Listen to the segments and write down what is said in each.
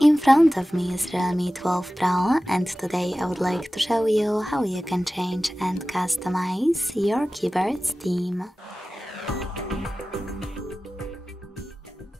In front of me is Realme 12 Pro and today I would like to show you how you can change and customize your keyboard's theme.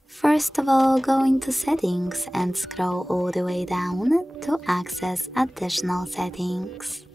First of all, go into settings and scroll all the way down to access additional settings.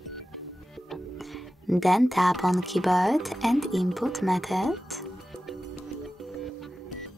Then tap on keyboard and input method.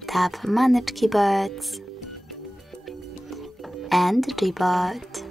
Tap manage keyboards and Gboard.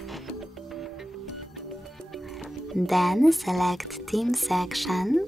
Then select Theme section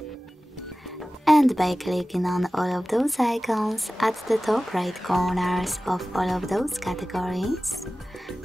and by clicking on all of those icons at the top right corners of all of those categories,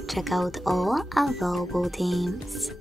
check out all available themes.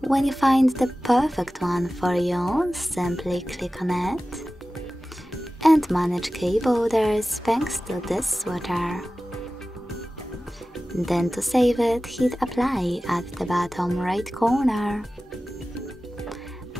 When you find the perfect one for you, simply click on it manage keyboarders thanks to this sweater. Then to save it, hit apply at the bottom right corner.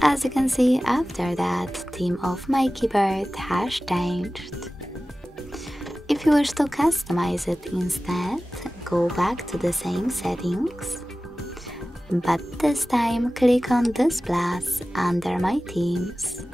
As you can see, after that, theme of my keyboard has changed. If you wish to customize it instead, go back to the same settings. But this time click on this plus under my themes.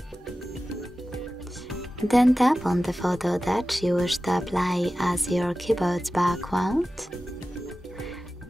Then tap on the photo that you wish to apply as your keyboard's background.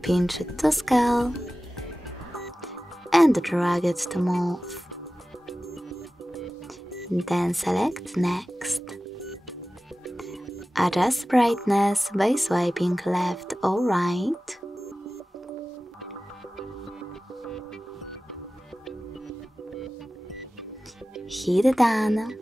Pinch it to scale and drag it to move. Then select Next. Adjust brightness by swiping left or right. Hit Done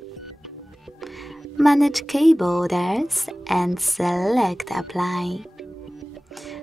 manage keyboarders and select apply.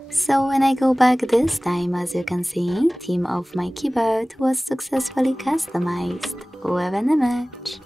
So when I go back this time, as you can see, theme of my keyboard was successfully customized with an image.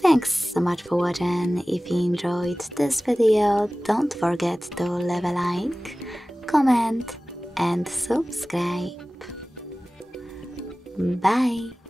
Thanks so much for watching. If you enjoyed this video, don't forget to leave a like, comment and subscribe. Bye!